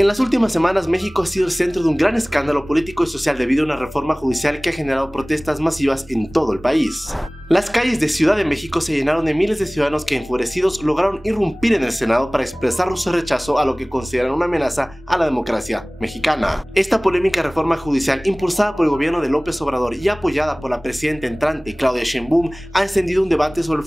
En las últimas semanas México ha sido el centro de un gran escándalo político y social debido a una reforma judicial que ha generado protestas masivas en todo el país. Las calles de Ciudad de México se llenaron de miles de ciudadanos que enfurecidos lograron irrumpir en el Senado para expresar su rechazo a lo que consideran una amenaza a la democracia mexicana. Esta polémica reforma judicial impulsada por el gobierno de López Obrador y apoyada por la presidenta entrante Claudia Sheinbaum ha encendido un debate sobre el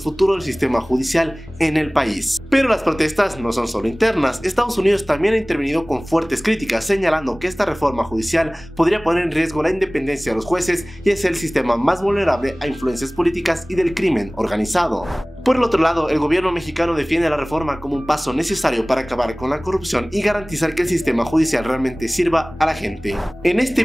futuro del sistema judicial en el país. Pero las protestas no son solo internas, Estados Unidos también ha intervenido con fuertes críticas señalando que esta reforma judicial podría poner en riesgo la independencia de los jueces y es el sistema más vulnerable a influencias políticas y del crimen organizado. Por el otro lado, el gobierno mexicano defiende la reforma como un paso necesario para acabar con la corrupción y garantizar que el sistema judicial realmente sirva a la gente. En este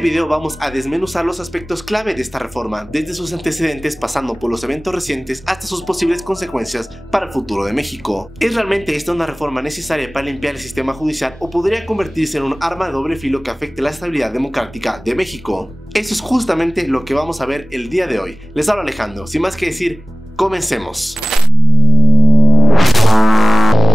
video vamos a desmenuzar los aspectos clave de esta reforma, desde sus antecedentes pasando por los eventos recientes hasta sus posibles consecuencias para el futuro de México. ¿Es realmente esta una reforma necesaria para limpiar el sistema judicial o podría convertirse en un arma de doble filo que afecte la estabilidad democrática de México? Eso es justamente lo que vamos a ver el día de hoy. Les hablo Alejandro, sin más que decir, comencemos.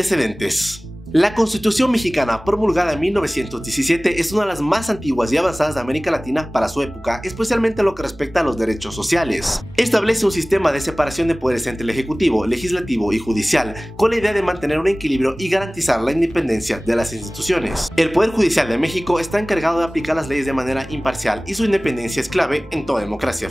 Antecedentes. La Constitución mexicana, promulgada en 1917, es una de las más antiguas y avanzadas de América Latina para su época, especialmente en lo que respecta a los derechos sociales. Establece un sistema de separación de poderes entre el Ejecutivo, Legislativo y Judicial, con la idea de mantener un equilibrio y garantizar la independencia de las instituciones. El Poder Judicial de México está encargado de aplicar las leyes de manera imparcial y su independencia es clave en toda democracia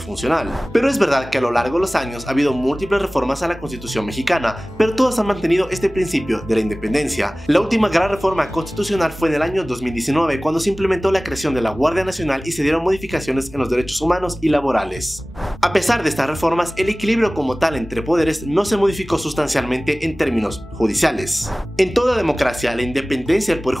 funcional. Pero es verdad que a lo largo de los años ha habido múltiples reformas a la Constitución mexicana, pero todas han mantenido este principio de la independencia. La última gran reforma constitucional fue en el año 2019 cuando se implementó la creación de la Guardia Nacional y se dieron modificaciones en los derechos humanos y laborales. A pesar de estas reformas, el equilibrio como tal entre poderes no se modificó sustancialmente en términos judiciales. En toda democracia, la independencia del Poder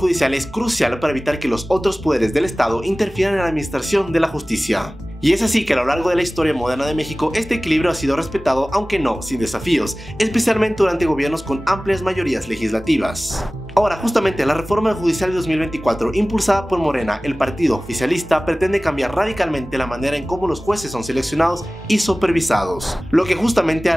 Judicial es crucial para evitar que los otros poderes del Estado interfieran en la administración de la justicia. Y es así que a lo largo de la historia moderna de México este equilibrio ha sido respetado aunque no sin desafíos, especialmente durante gobiernos con amplias mayorías legislativas. Ahora, justamente la reforma judicial de 2024, impulsada por Morena, el partido oficialista, pretende cambiar radicalmente la manera en cómo los jueces son seleccionados y supervisados, lo que justamente ha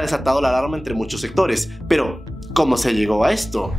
desatado la alarma entre muchos sectores. Pero, ¿cómo se llegó a esto?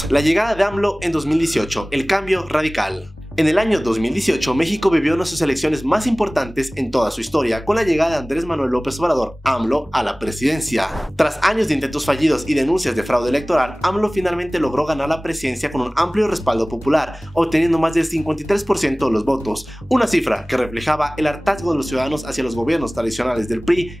La llegada de AMLO en 2018, el cambio radical. En el año 2018, México vivió una de sus elecciones más importantes en toda su historia, con la llegada de Andrés Manuel López Obrador, AMLO, a la presidencia. Tras años de intentos fallidos y denuncias de fraude electoral, AMLO finalmente logró ganar la presidencia con un amplio respaldo popular, obteniendo más del 53% de los votos, una cifra que reflejaba el hartazgo de los ciudadanos hacia los gobiernos tradicionales del PRI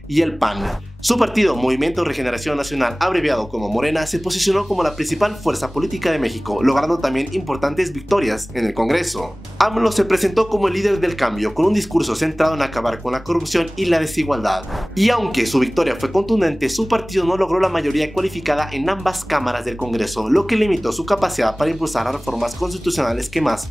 y el PAN. Su partido, Movimiento Regeneración Nacional, abreviado como Morena, se posicionó como la principal fuerza política de México, logrando también importantes victorias en el Congreso. AMLO se presentó como el líder del cambio, con un discurso centrado en acabar con la corrupción y la desigualdad. Y aunque su victoria fue contundente, su partido no logró la mayoría cualificada en ambas cámaras del Congreso, lo que limitó su capacidad para impulsar las reformas constitucionales que más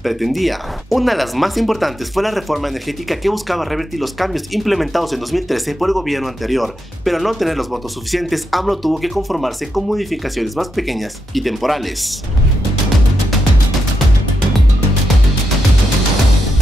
pretendía. Una de las más importantes fue la reforma energética que buscaba revertir los cambios implementados en 2013 por el gobierno anterior, pero al no tener los votos suficientes, AMLO tuvo que conformarse con modificaciones más pequeñas y temporales.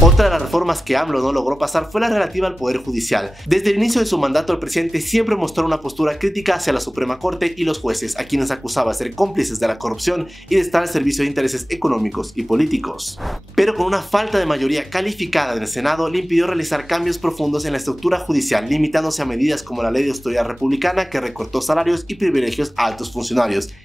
Otra de las reformas que AMLO no logró pasar fue la relativa al Poder Judicial. Desde el inicio de su mandato, el presidente siempre mostró una postura crítica hacia la Suprema Corte y los jueces, a quienes acusaba de ser cómplices de la corrupción y de estar al servicio de intereses económicos y políticos. Pero con una falta de mayoría calificada en el Senado, le impidió realizar cambios profundos en la estructura judicial, limitándose a medidas como la Ley de Autoridad Republicana que recortó salarios y privilegios a altos funcionarios,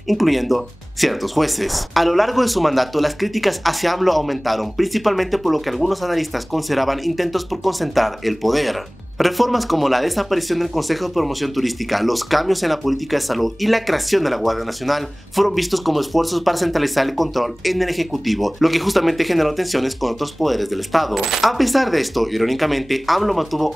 incluyendo ciertos jueces. A lo largo de su mandato, las críticas hacia AMLO aumentaron, principalmente por lo que algunos analistas consideraban intentos por concentrar el poder. Reformas como la desaparición del Consejo de Promoción Turística, los cambios en la política de salud y la creación de la Guardia Nacional fueron vistos como esfuerzos para centralizar el control en el Ejecutivo, lo que justamente generó tensiones con otros poderes del Estado. A pesar de esto, irónicamente, AMLO mantuvo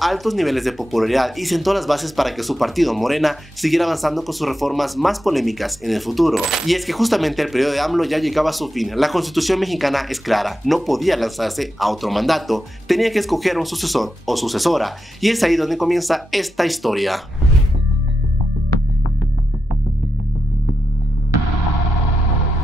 altos niveles de popularidad y sentó las bases para que su partido Morena siguiera avanzando con sus reformas más polémicas en el futuro. Y es que justamente el periodo de AMLO ya llegaba a su fin, la constitución mexicana es clara, no podía lanzarse a otro mandato, tenía que escoger un sucesor o sucesora, y es ahí donde comienza esta historia.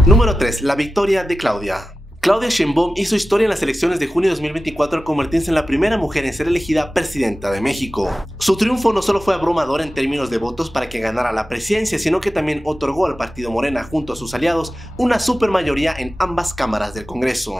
Número 3. La victoria de Claudia. Claudia Sheinbaum hizo historia en las elecciones de junio de 2024 al convertirse en la primera mujer en ser elegida presidenta de México. Su triunfo no solo fue abrumador en términos de votos para que ganara la presidencia, sino que también otorgó al partido Morena junto a sus aliados una supermayoría en ambas cámaras del Congreso.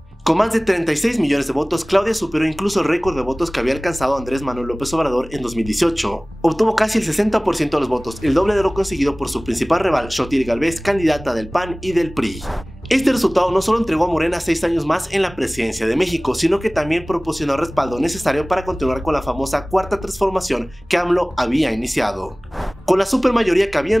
Con más de 36 millones de votos, Claudia superó incluso el récord de votos que había alcanzado Andrés Manuel López Obrador en 2018. Obtuvo casi el 60% de los votos, el doble de lo conseguido por su principal rival, Xochitl Galvez, candidata del PAN y del PRI. Este resultado no solo entregó a Morena seis años más en la presidencia de México, sino que también proporcionó el respaldo necesario para continuar con la famosa cuarta transformación que AMLO había iniciado. Con la supermayoría que habían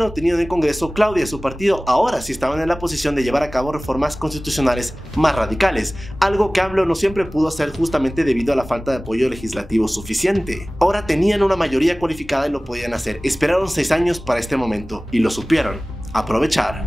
obtenido en el Congreso, Claudia y su partido ahora sí estaban en la posición de llevar a cabo reformas constitucionales más radicales, algo que AMLO no siempre pudo hacer justamente debido a la falta de apoyo legislativo suficiente. Ahora tenían una mayoría cualificada y lo podían hacer, esperaron seis años para este momento y lo supieron aprovechar.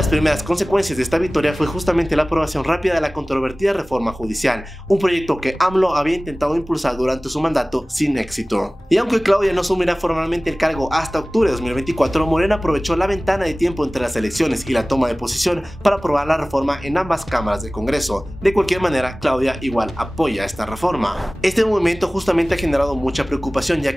las primeras consecuencias de esta victoria fue justamente la aprobación rápida de la controvertida reforma judicial, un proyecto que AMLO había intentado impulsar durante su mandato sin éxito. Y aunque Claudia no asumirá formalmente el cargo hasta octubre de 2024, Morena aprovechó la ventana de tiempo entre las elecciones y la toma de posición para aprobar la reforma en ambas cámaras del Congreso. De cualquier manera, Claudia igual apoya esta reforma. Este movimiento justamente ha generado mucha preocupación ya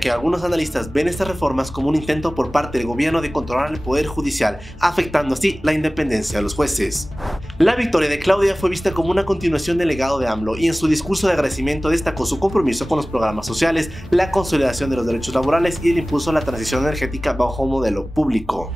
que algunos analistas ven estas reformas como un intento por parte del gobierno de controlar el poder judicial, afectando así la independencia los jueces. La victoria de Claudia fue vista como una continuación del legado de AMLO y en su discurso de agradecimiento destacó su compromiso con los programas sociales, la consolidación de los derechos laborales y el impulso a la transición energética bajo un modelo público.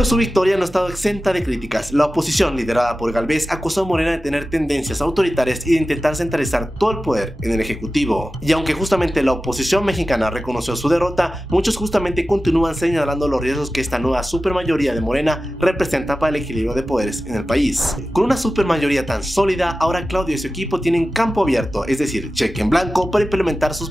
Pero su victoria no ha estado exenta de críticas. La oposición, liderada por Galvez, acusó a Morena de tener tendencias autoritarias y de intentar centralizar todo el poder en el Ejecutivo. Y aunque justamente la oposición mexicana reconoció su derrota, muchos justamente continúan señalando los riesgos que esta nueva supermayoría de Morena representa para el equilibrio de poderes en el país. Con una supermayoría tan sólida, ahora Claudio y su equipo tienen campo abierto, es decir, cheque en blanco para implementar sus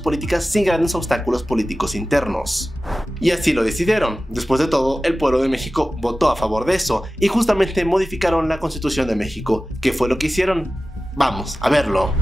políticas sin grandes obstáculos políticos internos. Y así lo decidieron. Después de todo, el pueblo de México votó a favor de eso y justamente modificaron la Constitución de México. ¿Qué fue lo que hicieron? Vamos a verlo.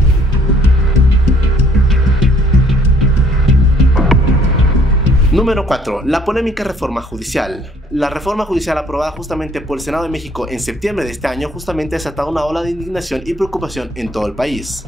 Número 4. La polémica reforma judicial. La reforma judicial aprobada justamente por el Senado de México en septiembre de este año justamente ha desatado una ola de indignación y preocupación en todo el país.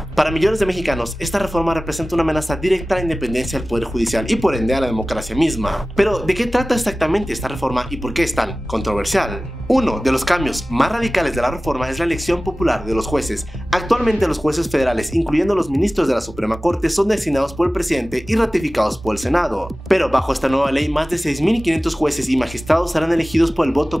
Para millones de mexicanos, esta reforma representa una amenaza directa a la independencia del Poder Judicial y por ende a la democracia misma. Pero, ¿de qué trata exactamente esta reforma y por qué es tan controversial? Uno de los cambios más radicales de la reforma es la elección popular de los jueces. Actualmente los jueces federales, incluyendo los ministros de la Suprema Corte, son designados por el presidente y ratificados por el Senado. Pero bajo esta nueva ley, más de 6.500 jueces y magistrados serán elegidos por el voto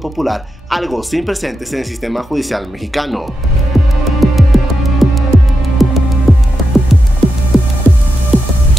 popular, algo sin precedentes en el sistema judicial mexicano.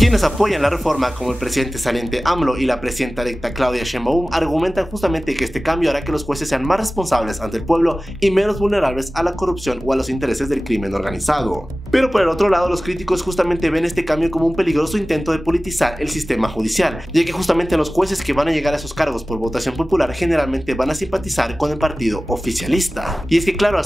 Quienes apoyan la reforma, como el presidente saliente AMLO y la presidenta electa Claudia Sheinbaum, argumentan justamente que este cambio hará que los jueces sean más responsables ante el pueblo y menos vulnerables a la corrupción o a los intereses del crimen organizado. Pero por el otro lado, los críticos justamente ven este cambio como un peligroso intento de politizar el sistema judicial, ya que justamente los jueces que van a llegar a esos cargos por votación popular generalmente van a simpatizar con el partido oficialista. Y es que claro, al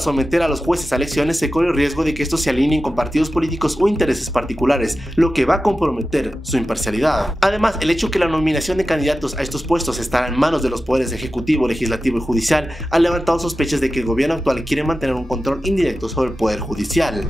someter a los jueces a elecciones se corre el riesgo de que estos se alineen con partidos políticos o intereses particulares, lo que va a comprometer su imparcialidad. Además, el hecho que la nominación de candidatos a estos puestos estará en manos de los poderes ejecutivo, legislativo y judicial ha levantado sospechas de que el gobierno actual quiere mantener un control indirecto sobre el poder judicial.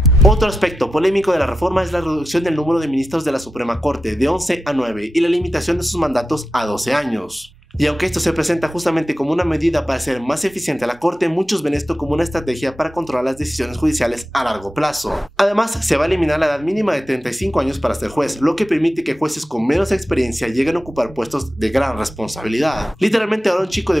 Otro aspecto polémico de la reforma es la reducción del número de ministros de la Suprema Corte de 11 a 9 y la limitación de sus mandatos a 12 años. Y aunque esto se presenta justamente como una medida para hacer más eficiente la Corte, muchos ven esto como una estrategia para controlar las decisiones judiciales a largo plazo. Además, se va a eliminar la edad mínima de 35 años para ser juez, lo que permite que jueces con menos experiencia lleguen a ocupar puestos de gran responsabilidad. Literalmente ahora un chico de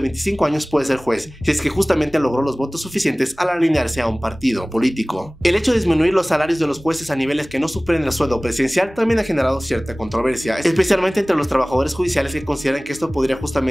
25 años puede ser juez, si es que justamente logró los votos suficientes al alinearse a un partido político. El hecho de disminuir los salarios de los jueces a niveles que no superen el sueldo presidencial también ha generado cierta controversia, especialmente entre los trabajadores judiciales que consideran que esto podría justamente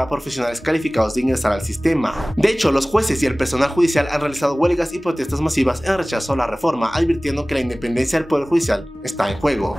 a profesionales calificados de ingresar al sistema. De hecho, los jueces y el personal judicial han realizado huelgas y protestas masivas en rechazo a la reforma, advirtiendo que la independencia del Poder Judicial está en juego.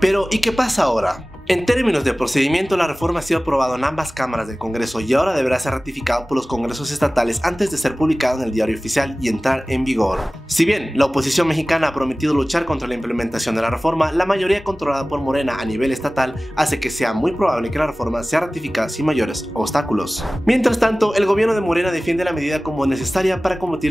Pero, ¿y qué pasa ahora? En términos de procedimiento, la reforma ha sido aprobada en ambas cámaras del Congreso y ahora deberá ser ratificado por los congresos estatales antes de ser publicado en el diario oficial y entrar en vigor. Si bien la oposición mexicana ha prometido luchar contra la implementación de la reforma, la mayoría controlada por Morena a nivel estatal hace que sea muy probable que la reforma sea ratificada sin mayores obstáculos. Mientras tanto, el gobierno de Morena defiende la medida como necesaria para combatir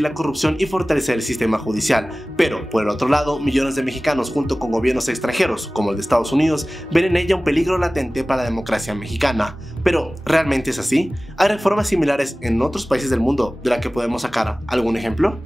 la corrupción y fortalecer el sistema judicial, pero por el otro lado, millones de mexicanos junto con gobiernos extranjeros, como el de Estados Unidos, ven en ella peligro latente para la democracia mexicana. Pero, ¿realmente es así? ¿Hay reformas similares en otros países del mundo de la que podemos sacar algún ejemplo?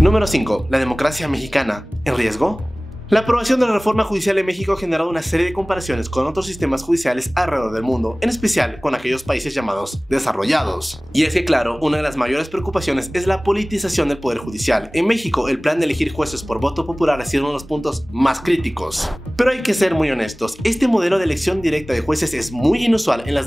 Número 5. La democracia mexicana en riesgo. La aprobación de la reforma judicial en México ha generado una serie de comparaciones con otros sistemas judiciales alrededor del mundo, en especial con aquellos países llamados desarrollados. Y es que claro, una de las mayores preocupaciones es la politización del poder judicial. En México, el plan de elegir jueces por voto popular ha sido uno de los puntos más críticos. Pero hay que ser muy honestos, este modelo de elección directa de jueces es muy inusual en las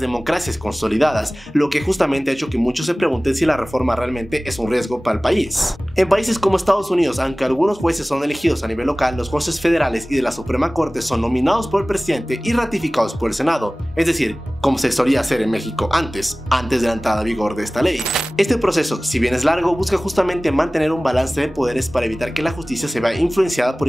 democracias consolidadas, lo que justamente ha hecho que muchos se pregunten si la reforma realmente es un riesgo para el país. En países como Estados Unidos, aunque algunos jueces son elegidos a nivel local, los jueces federales y de la Suprema Corte son nominados por el presidente y ratificados por el Senado, es decir, como se solía hacer en México antes, antes de la entrada a vigor de esta ley. Este proceso, si bien es largo, busca justamente mantener un balance de poderes para evitar que la justicia se vea influenciada por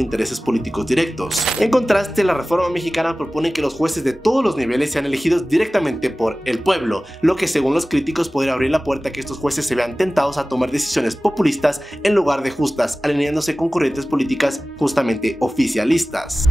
intereses políticos directos. En contraste, la reforma mexicana propone que los jueces de todos los niveles sean elegidos directamente por el pueblo, lo que según los críticos podría abrir la puerta a que estos jueces se vean tentados a tomar decisiones populistas en lugar de justas, alineándose con corrientes políticas justamente oficialistas.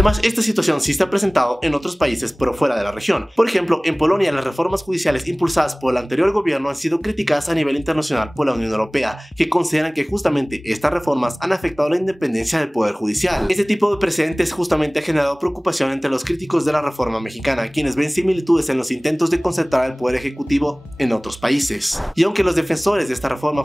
Además, esta situación sí está presentado en otros países pero fuera de la región. Por ejemplo, en Polonia las reformas judiciales impulsadas por el anterior gobierno han sido criticadas a nivel internacional por la Unión Europea, que consideran que justamente estas reformas han afectado la independencia del poder judicial. Este tipo de precedentes justamente ha generado preocupación entre los críticos de la reforma mexicana, quienes ven similitudes en los intentos de concentrar el poder ejecutivo en otros países. Y aunque los defensores de esta reforma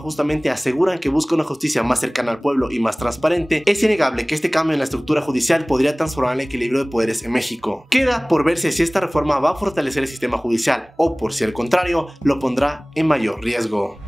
justamente aseguran que busca una justicia más cercana al pueblo y más transparente, es innegable que este cambio en la estructura judicial podría transformar el equilibrio de poderes en México. Queda por verse si esta reforma va a fortalecer el sistema judicial o por si al contrario lo pondrá en mayor riesgo.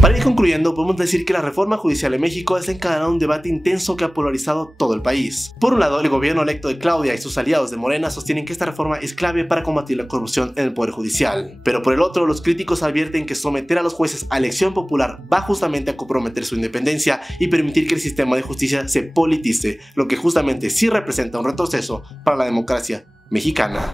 Para ir concluyendo, podemos decir que la reforma judicial en México ha desencadenado un debate intenso que ha polarizado todo el país. Por un lado, el gobierno electo de Claudia y sus aliados de Morena sostienen que esta reforma es clave para combatir la corrupción en el Poder Judicial. Pero por el otro, los críticos advierten que someter a los jueces a elección popular va justamente a comprometer su independencia y permitir que el sistema de justicia se politice, lo que justamente sí representa un retroceso para la democracia mexicana.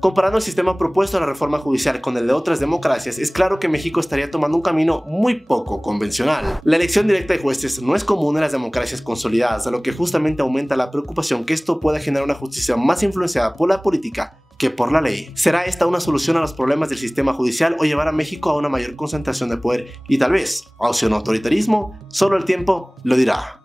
Comparando el sistema propuesto a la reforma judicial con el de otras democracias, es claro que México estaría tomando un camino muy poco convencional. La elección directa de jueces no es común en las democracias consolidadas, a lo que justamente aumenta la preocupación que esto pueda generar una justicia más influenciada por la política que por la ley. ¿Será esta una solución a los problemas del sistema judicial o llevar a México a una mayor concentración de poder y tal vez a un autoritarismo? Solo el tiempo lo dirá.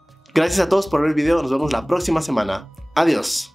Gracias a todos por ver el video, nos vemos la próxima semana. Adiós.